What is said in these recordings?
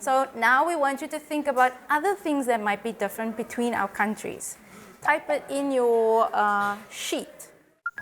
So now we want you to think about other things that might be different between our countries. Type it in your uh, sheet.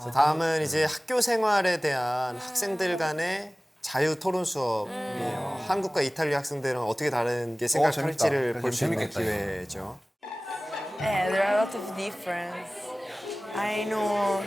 자, 다음은 이제 학교 생활에 대한 학생들 간의 자유 토론 수업이에요. 한국과 이탈리아 학생들은 어떻게 다른 게 생각할지를. 볼 수 있는 재밌겠다. 기회죠. Yeah, there are a lot of difference. I know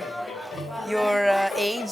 your uh, age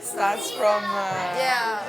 starts from uh, Yeah,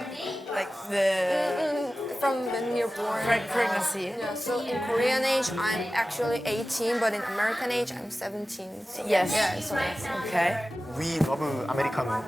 like the from when you're born. pre- pregnancy. Yeah, so in Korean age, I'm actually 18, but in American age, I'm 17. So Yes. Yeah, so that's Okay. We love Americano,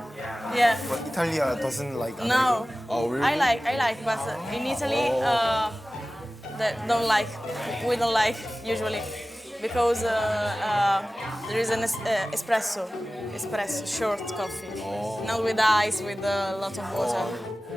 Yeah. but Italia doesn't like No. Oh, really? I like, I like, but in Italy, uh, they don't like. We don't like usually because uh, uh, there is an es- uh, espresso, espresso short coffee, not with ice, with a lot of water.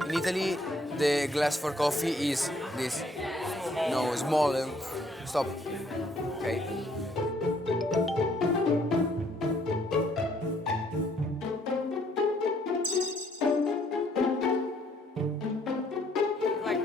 In Italy, the glass for coffee is this. No, small. um, Stop. Okay. Like,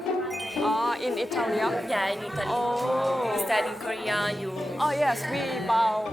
uh, in Italy. Yeah, in Italy. Oh. Instead in Korea, you Oh yes, we bow.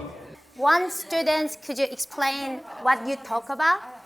One student, could you explain what you talk about?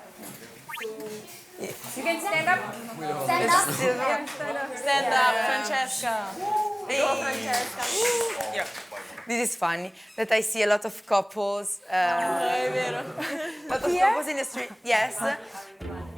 You can stand up. Stand up. Stand up, Francesca. Yeah. This is funny that I see a lot of couples. Uh, lot of couples in the street. Yes,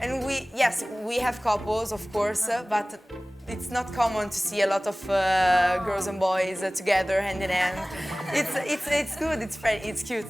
and we yes we have couples of course, but it's not common to see a lot of uh, girls and boys uh, together hand in hand. It's it's it's good. It's fun. It's cute.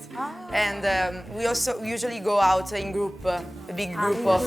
And um, we also usually go out in group, uh, a big group of.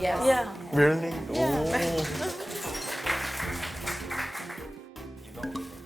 Yes. Yeah. Really?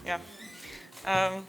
Yeah. Um,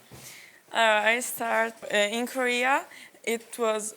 uh, I start uh, in Korea. It was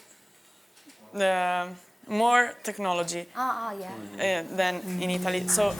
uh, more technology Oh, oh yeah. uh, than in Italy. So,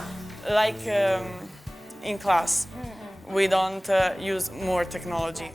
like um, in class, we don't uh, use more technology.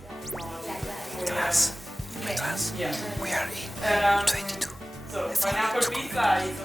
Class. Class. We are in 22. So, pineapple pizza is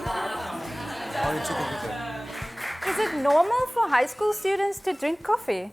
Is it normal for high school students to drink coffee?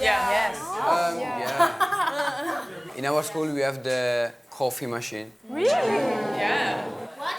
Yeah. Yes. Um, yeah. In our school, we have the coffee machine. Really? Yeah.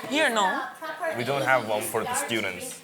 Here, no. We don't have one for the students.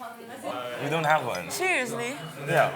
We don't have one. Seriously, Yeah.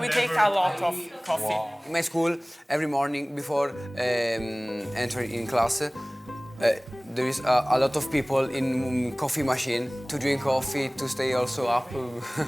we take a lot of coffee. In my school, every morning before um, entering in class, uh, there is a, a lot of people in um, coffee machine to drink coffee, to stay also up.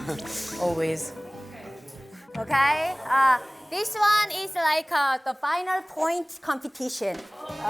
Always. Okay. Uh, this one is like uh, the final point competition.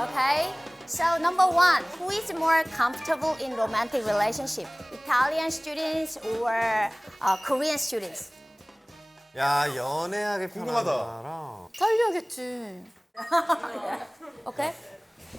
Okay. So number one, who is more comfortable in romantic relationship? Italian students or uh, Korean students? 야 연애하기 편하다. 궁금하다. 이탈리아겠지. Okay.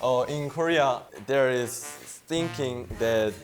Uh, in Korea, there is thinking that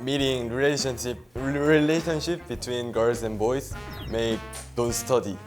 meeting relationship relationship between girls and boys make don't study.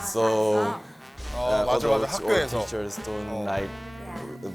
So 어, 맞아, 맞아. adults or 학교에서. teachers don't like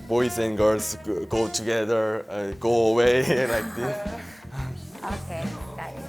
boys and girls go- go together, uh, go away like this. Okay. Got it.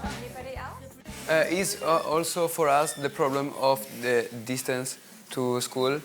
Uh, is uh, also for us the problem of the distance to school.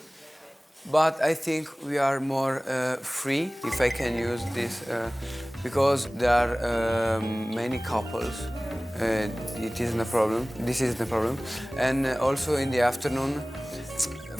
But I think we are more uh, free, if I can use this, uh, because there are um, many couples. Uh, it isn't a problem. This isn't a problem. And uh, also in the afternoon,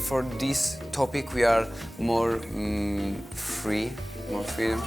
for this topic, we are more mm, free, more freedom.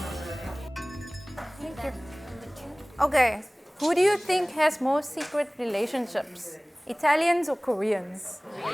Okay. Who do you think has more secret relationships? Italians or Koreans?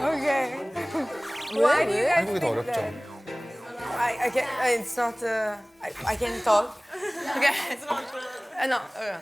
okay. Why do you guys 한국이 더 think 어렵죠. that? I, I can. uh, It's not. Uh, I, I can talk. okay. Uh, no. Uh,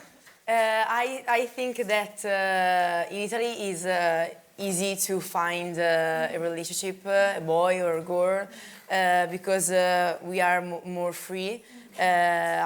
uh, I I think that uh, in Italy is uh, easy to find uh, a relationship, uh, a boy or a girl, uh, because uh, we are mo more free uh,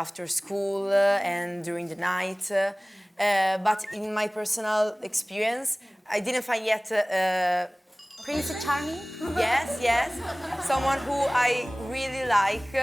after school uh, and during the night. Uh, uh, but in my personal experience, I didn't find yet. Uh, Prince Charming. yes, yes. Someone who I really like.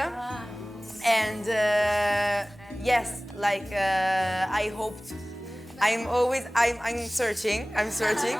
And uh, yes, like uh, I hoped. I'm always I'm, I'm searching. I'm searching,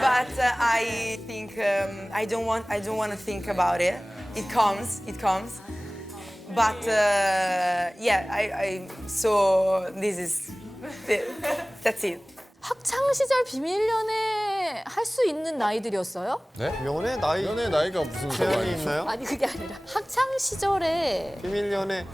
but uh, I think um, I don't want I don't want to think about it. It comes. It comes. But uh, yeah, I, I so this is it. that's it. 학창 시절 비밀 연애 할 수 있는 나이들이었어요? 네? 연애 나이 연애 나이가 무슨 제한이 상관이 있나요? 아니 그게 아니라 학창 시절에 비밀 연애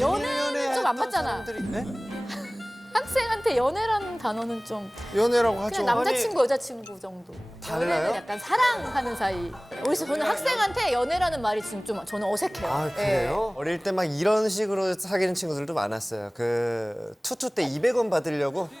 연애는 좀 안 맞잖아. 사람들이- 네? 학생한테 연애라는 단어는 좀 연애라고 하죠. 그냥 남자친구 여자친구 정도. 달라요? 연애는 약간 사랑하는 사이. 그래서 저는 학생한테 연애라는 말이 지금 좀 저는 어색해요. 아 그래요? 어릴 때 막 이런 식으로 사귀는 친구들도 많았어요. 그 투투 때 200원 받으려고.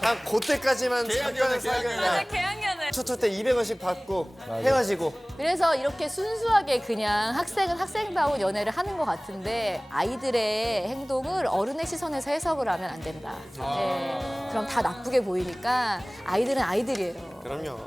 한 그때까지만 잠깐 사귀었냐. 계약 투투 때 200원씩 받고 헤어지고. 그래서 이렇게 순수하게 그냥 학생은 학생다운 연애를 하는 것 같은데 아이들의 행동을 어른의 시선에서 해석을 하면 안 된다. 네. 그럼 다 나쁘게 보이니까 아이들은 아이들이에요. 그럼요.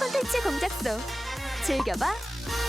콘텐츠 공작소 즐겨봐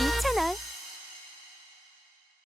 이채널